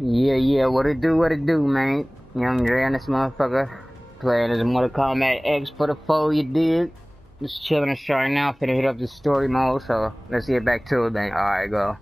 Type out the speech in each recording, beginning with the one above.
Yeah, yeah, what it do, what it do, man? Young Dre and this motherfucker. Playing as a Mortal Kombat X for the foe, you did. Just chilling and right now, finna hit up the story mode, so let's get back to it, man. Alright, go.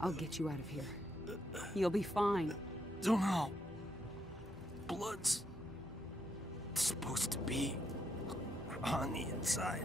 I'll get you out of here. You'll be fine. Don't know. Blood's supposed to be on the inside.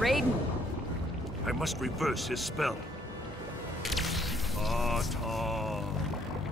Raiden! I must reverse his spell. Ata,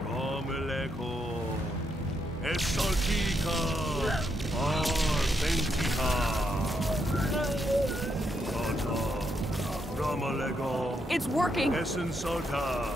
Romeleko, Esaltika, Arventika. Ata, Romeleko, It's working! Essensalta,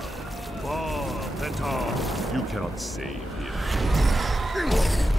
Bar Penta. You cannot save him.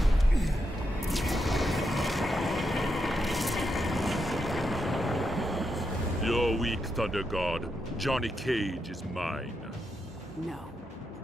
You're weak, Thunder God. Johnny Cage is mine. No,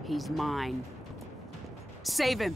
he's mine. Save him!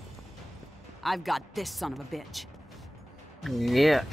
I've got this son of a bitch. Yeah.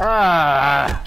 Ah.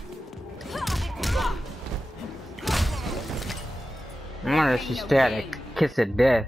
I wonder if she's static. Kiss of death.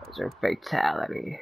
That's her fatality.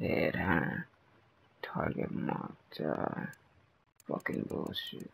Dead, huh? Target marked, uh, fucking bullshit.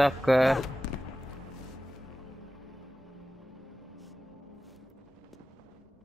Sucker.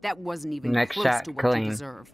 That wasn't even Next close shot, to what clean. you deserve.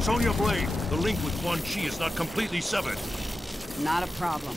Sonya Blade, the link with Quan Chi is not completely severed. Not a problem.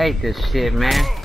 Hate this shit, man.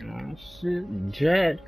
Oh shit, Jack.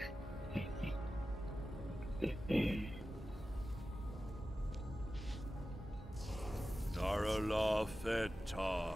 Darala Feta.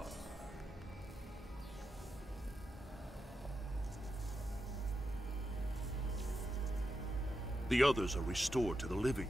The others are restored to the living.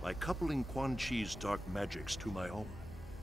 By coupling Quan Chi's dark magics to my own,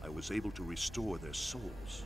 I was able to restore their souls.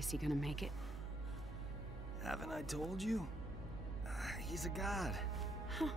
Is he gonna make it? Haven't I told you? Ah, he's a god. Huh.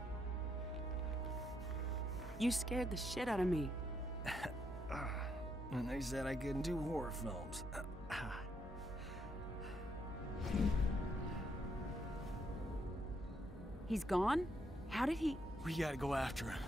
You scared the shit out of me. Ah, and they said I couldn't do horror films. Ah, he's gone? How did he... We gotta go after him.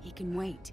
He can wait.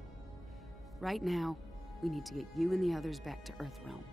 Right now, we need to get you and the others back to Earthrealm.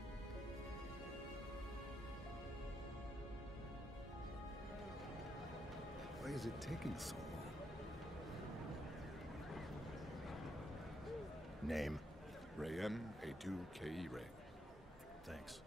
Is it taking so long? Name? Rayen A2KE Ray. Thanks.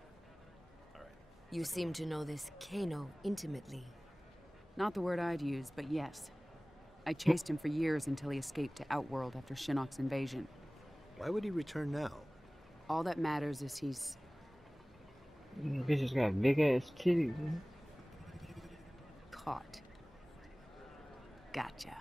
All right. You seem to know this Kano intimately. Not the word I'd use, but yes. I chased him for years until he escaped to Outworld after Shinnok's invasion. Why would he return now? All that matters is he's Bitches got big ass titties. man. caught. Gotcha.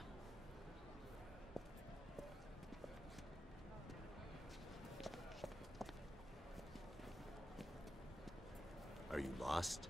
Are you lost?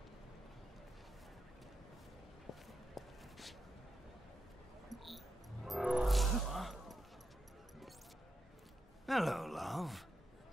Hello, love.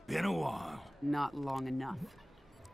Been a while. Not long enough.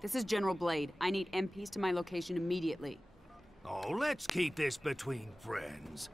This is General Blade. I need MPs to my location immediately. Oh, let's keep this between friends.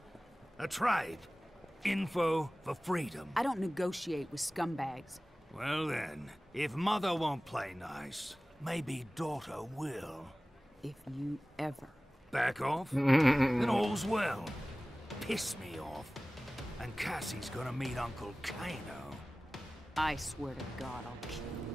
A tribe. Info for freedom. I don't negotiate with scumbags. Well then, if mother won't play nice, maybe daughter will. If you ever. Back off? then all's well. Piss me off. And Cassie's gonna meet Uncle Kano. I swear to God, I'll kill you.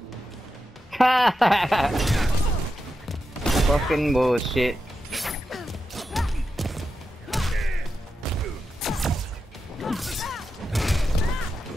Fucking bullshit.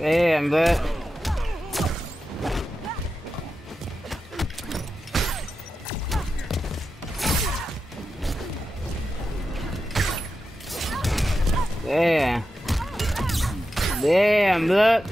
Eh, Damn, but Damn. Damn, look.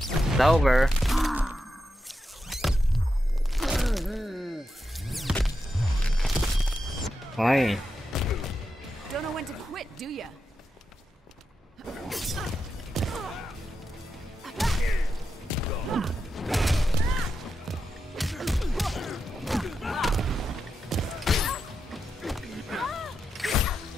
It's over. Wait. Don't know when to quit, do ya?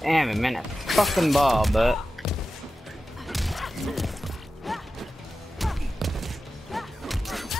Damn it, man, that fucking ball, but.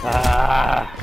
Ah.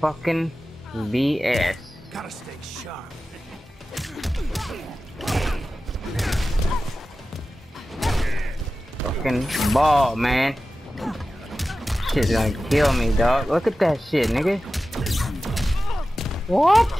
Fucking BS. Gotta stay sharp. Fucking ball, man. Shit's gonna kill me, dog. Look at that shit, nigga. What?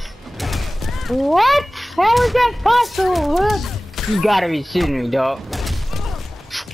What? How is that possible? Look. You gotta be shitting me, dog.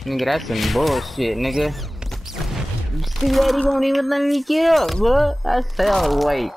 Nigga, that's some bullshit, nigga. See that? He won't even let me get up, bro. That's hell weight.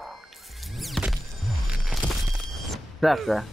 Sucker.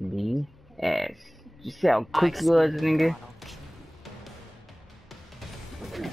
BS. You see how quick he was, nigga?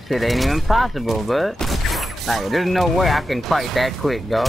Shit ain't even possible, but like, there's no way I can fight that quick, dog.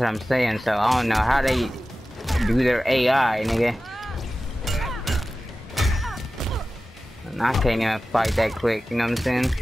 What I'm saying. So I don't know how they do their AI, nigga. And I can't even fight that quick. You know what I'm saying?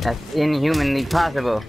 That's inhumanly possible.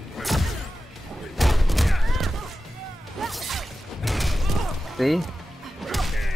See?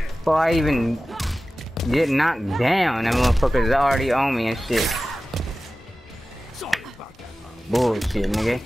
Before I even get knocked down, that motherfucker's already on me and shit. Bullshit, nigga.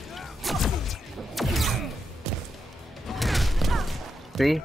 three.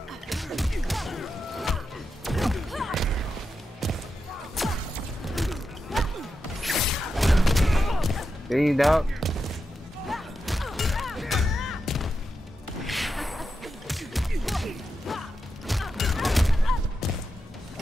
There you go.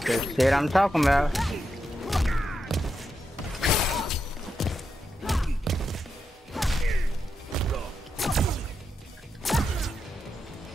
The shit I'm talking about.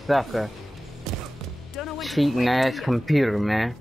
Sucker. Cheating ass computer, man.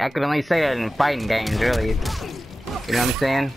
I could only say that in fighting games, really. You know what I'm saying?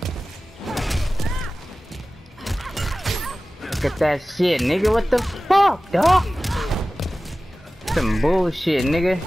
Look at that shit, nigga. What the fuck, dog? Some bullshit, nigga.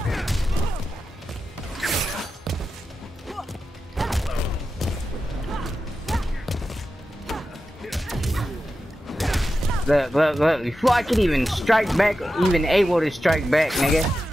Look, look, look. Before I could even strike back, even able to strike back, nigga.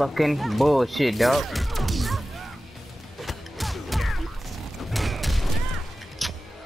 Fucking bullshit, dog.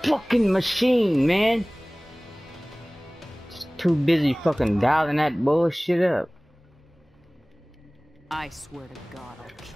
Fucking machine, man. Just too busy fucking dialing that bullshit up. I swear to God, I'll kill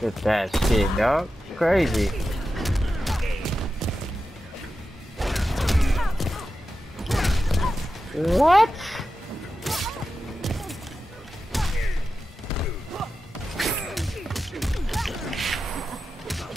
Get that shit, dog. Crazy. What?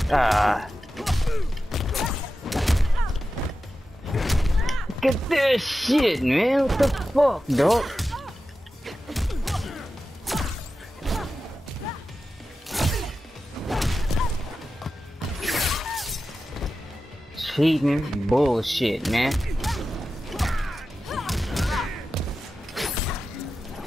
Ah. At this shit, man. What the fuck, dog? Cheating bullshit, man.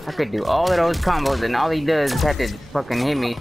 I could do all of those combos and all he does is have to fucking hit me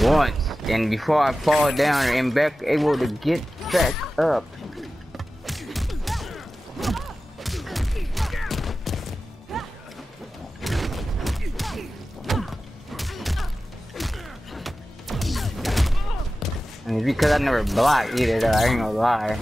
once. And before I fall down and back able to get back up. Because I never block either though, I ain't gonna lie.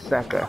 Sucker.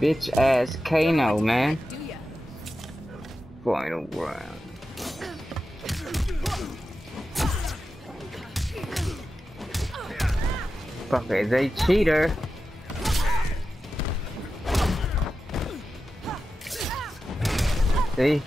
Bitch ass Kano, man. Final round. Fucker is a cheater. See?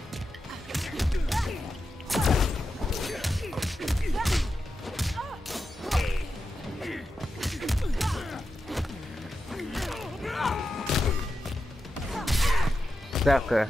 Sucker.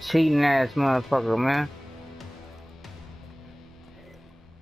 Cheating ass motherfucker, man.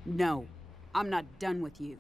No, I'm not done with you.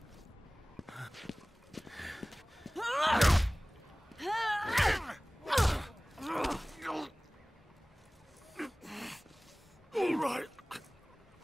All right.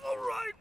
All right.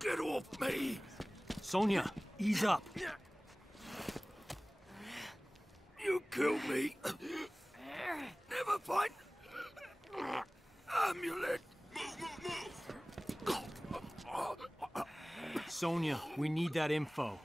Get off me. Sonya, ease up. You killed me. Never fight. Amulet. Move, move, move. Sonya, we need that info.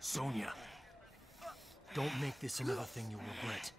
Sonya, don't make this another thing you'll regret.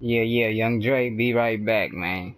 Yeah, yeah, young Dre, be right back, man.